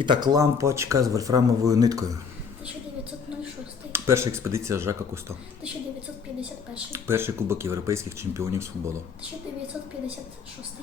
І так, лампочка з вольфрамовою ниткою. 1906, Перша експедиція Жака Кусто. 1951, Перший кубок європейських чемпіонів з футболу. 1956,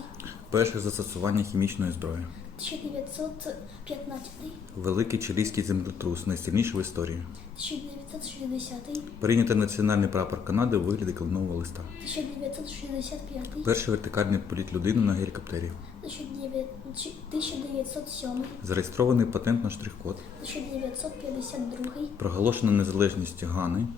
Перше застосування хімічної зброї. 1915, Великий чилійський землетрус, найсильніший в історії. 1960, Прийнятий національний прапор Канади у вигляді кленового листа. 1965, Перший вертикальний політ людини на гелікоптері. 1907, Зареєстрований патент на штрих-код. 1952, Проголошена незалежність Гани.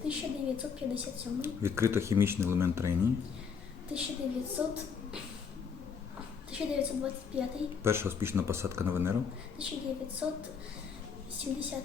1957, Відкрито хімічний елемент трені. 1900, 1925, Перша успішна посадка на Венеру. 1970,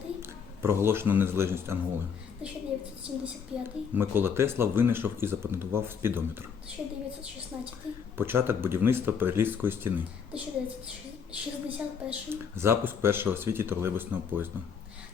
Проголошено незалежність Анголи. 1975, Микола Тесла винайшов і запатентував спідометр. 1916, Початок будівництва Берлінської стіни. 1961, Запуск першого у світі тролейбусного поїзда.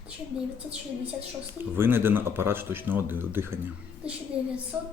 1966, Винайдено апарат штучного дихання. 1900,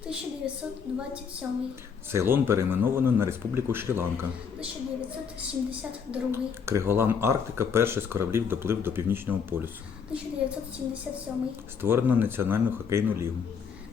1927, Цейлон перейменовано на Республіку Шрі-Ланка. 1972, Криголам Арктика перший з кораблів доплив до північного полюсу. 1977, Створено Національну хокейну лігу.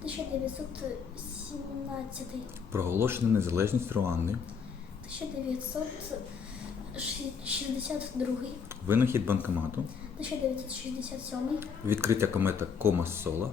1917, Проголошена незалежність Руанди. 1962, Винахід банкомату. 1967, Відкриття комета Кома Сола.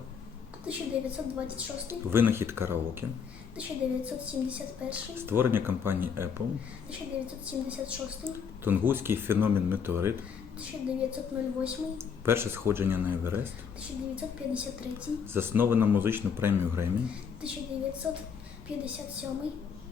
1926, Винахід караоке. 1971, Створення компанії Apple. 1976, Тунгуський феномен метеорит. 1908, Перше сходження на Еверест. 1953, Засновано музичну премію Гремі. 1957,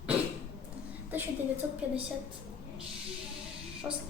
1956,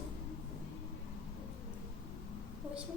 8,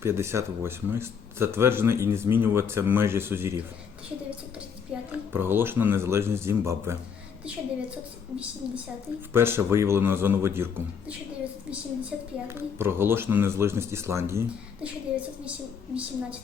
58. Затверджено і не змінюватися межі сузірів. 1935, Проголошено незалежність Зімбабве. 1980, Вперше виявлено озонову дірку. 1985, Проголошено незалежність Ісландії. 1918,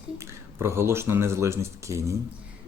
Проголошено незалежність Кенії.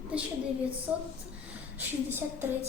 1963,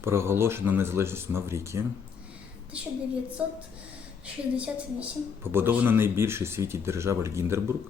Проголошено незалежність Маврікії. 1968, Побудовано найбільший в світі державель Гіндербург.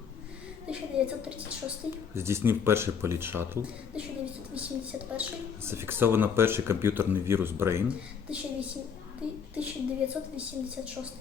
1936, Здійснив перший політ шаттл. 1981, Зафіксовано перший комп'ютерний вірус Brain. 1986,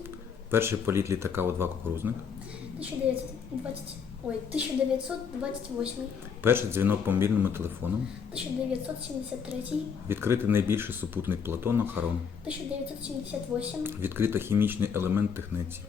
Перший політ літака у два кукурузник. 1920, ой, 1928, Перший дзвінок по мобільному телефону. 1973, Відкритий найбільший супутник Платона Харон. 1978, Відкрито хімічний елемент технеці.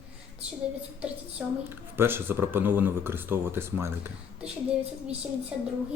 1937, Вперше запропоновано використовувати смайлики. 1982,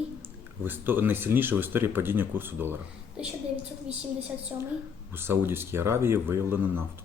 В істо... Найсильніше в історії падіння курсу долара. 1987, У Саудівській Аравії виявлено нафту.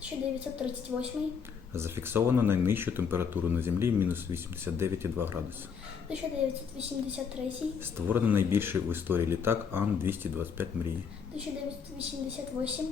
1938, Зафіксовано найнижчу температуру на землі мінус 89,2 градуси. 1983, Створено найбільший у історії літак Ан-225 мрії. 1988,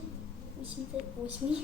88,